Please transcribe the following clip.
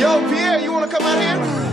Yo, Pierre, you want to come out here?